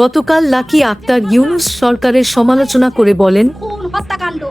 গতকাল লাকি আক্তার ইউনুস সরকারের সমালোচনা করে বলেন খুন হত্যাকাণ্ড।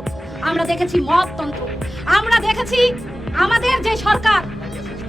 আমরা দেখেছি মততন্ত্র আমরা দেখেছি আমাদের যে সরকার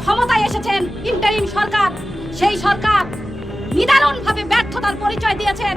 ক্ষমতায় এসেছেন ইন্টারিম সরকার সেই সরকার নিদারুণভাবে ব্যর্থতার পরিচয় দিয়েছেন।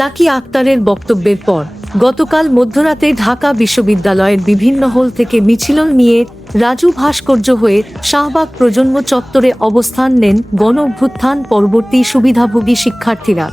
লাকি আক্তারের বক্তব্যের পর গতকাল মধ্যরাতে ঢাকা বিশ্ববিদ্যালয়ের বিভিন্ন হল থেকে মিছিল নিয়ে রাজু ভাস্কর্য হয়ে শাহবাগ প্রজন্ম চত্বরে অবস্থান নেন গণ অভ্যুত্থান পরবর্তী সুবিধাভোগী শিক্ষার্থীরা।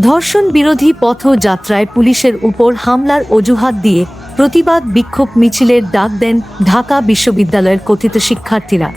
ধর্ষণ বিরোধী পথযাত্রায় পুলিশের উপর হামলার অজুহাত দিয়ে প্রতিবাদ বিক্ষোভ মিছিলের ডাক দেন ঢাকা বিশ্ববিদ্যালয়ের কথিত শিক্ষার্থীরা।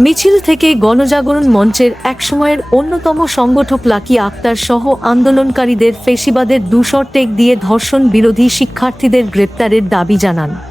মিছিল থেকে গণজাগরণ মঞ্চের একসময়ের অন্যতম সংগঠক লাকি আক্তার সহ আন্দোলনকারীদের ফেসিবাদের দুশর টেক দিয়ে ধর্ষণ বিরোধী শিক্ষার্থীদের গ্রেপ্তারের দাবি জানান।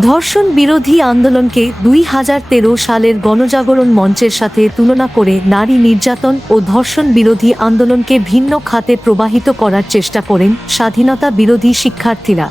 ধর্ষণ বিরোধী আন্দোলনকে দুই হাজার তেরো সালের গণজাগরণ মঞ্চের সাথে তুলনা করে নারী নির্যাতন ও ধর্ষণ বিরোধী আন্দোলনকে ভিন্ন খাতে প্রবাহিত করার চেষ্টা করেন স্বাধীনতা বিরোধী শিক্ষার্থীরা।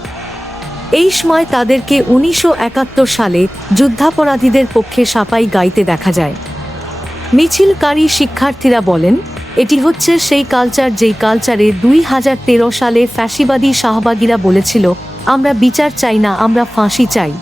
এই সময় তাদেরকে উনিশশো একাত্তর সালে যুদ্ধাপরাধীদের পক্ষে সাপাই গাইতে দেখা যায়। মিছিলকারী শিক্ষার্থীরা বলেন, এটি হচ্ছে সেই কালচার যেই কালচারে দুই হাজার তেরো সালে ফ্যাসিবাদী শাহবাগীরা বলেছিল আমরা বিচার চাই না, আমরা ফাঁসি চাই।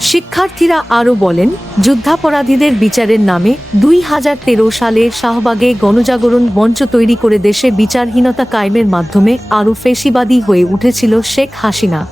শিক্ষার্থীরা আরও বলেন, যুদ্ধাপরাধীদের বিচারের নামে দুই হাজার তেরো সালে শাহবাগে গণজাগরণ মঞ্চ তৈরি করে দেশে বিচারহীনতা কায়েমের মাধ্যমে আরও ফেসিবাদী হয়ে উঠেছিল শেখ হাসিনা।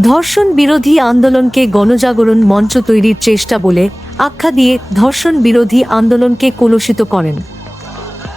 ধর্ষণ বিরোধী আন্দোলনকে গণজাগরণ মঞ্চ তৈরির চেষ্টা বলে আখ্যা দিয়ে ধর্ষণ বিরোধী আন্দোলনকে কলুষিত করেন।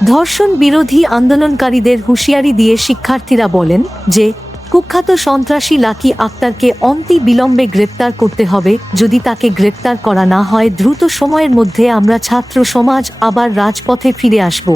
ধর্ষণ বিরোধী আন্দোলনকারীদের হুঁশিয়ারি দিয়ে শিক্ষার্থীরা বলেন যে কুখ্যাত সন্ত্রাসী লাকি আক্তারকে অন্তি বিলম্বে গ্রেপ্তার করতে হবে। যদি তাকে গ্রেপ্তার করা না হয়, দ্রুত সময়ের মধ্যে আমরা ছাত্র সমাজ আবার রাজপথে ফিরে আসব।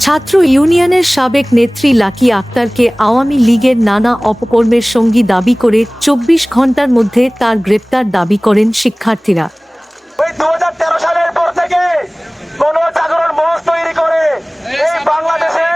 ছাত্র ইউনিয়নের সাবেক নেত্রী লাকি আক্তারকে আওয়ামী লীগের নানা অপকর্মের সঙ্গী দাবি করে চব্বিশ ঘণ্টার মধ্যে তার গ্রেপ্তার দাবি করেন শিক্ষার্থীরা ওই দু সালের পর থেকে কোন জাগরণ মঞ্চ তৈরি করে এই বাংলাদেশে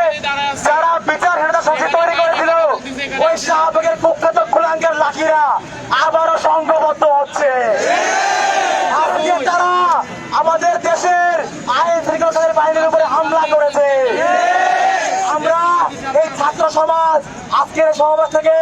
যারা বিচারহীনতা শক্তি তৈরি করেছিল ওই শাহবাগের কুখ্যাত কুলাঙ্গের লাঠিরা আবারও সংঘবদ্ধ হচ্ছে। তারা আমাদের দেশের আইন শৃঙ্খলা বাহিনীর উপরে হামলা করেছে। আমরা এই ছাত্র সমাজ, আজকের এই সমাবেশ থেকে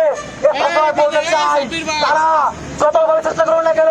বলতে চাই। তারা যতভাবে চেষ্টা করুন না কেন,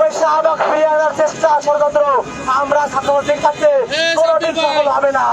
ওই শাহবাগ ফিরিয়ে আনার চেষ্টা ষড়যন্ত্র আমরা ছাত্র ঠিক থাকতে কোনোদিন সফল হবে না।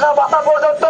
আমরা ছাত্ররা পর্যন্ত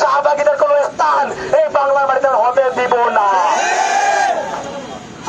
শাহবাগীদের কোনো স্থান এই বাংলা বাড়িতে হতে দিব না।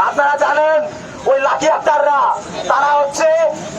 আপনারা জানেন, ওই লাঠি আক্তাররা, তারা হচ্ছে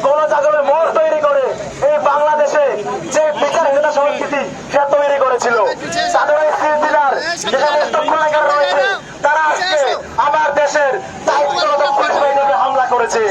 কোন জাগরণের মোড় তৈরি করে। এই বাংলাদেশে যে বিচারহীনতা সংস্কৃতি, সেটা তৈরি করেছিল। তারা আজকে আমার দেশের দায়িত্বরত হামলা করেছে।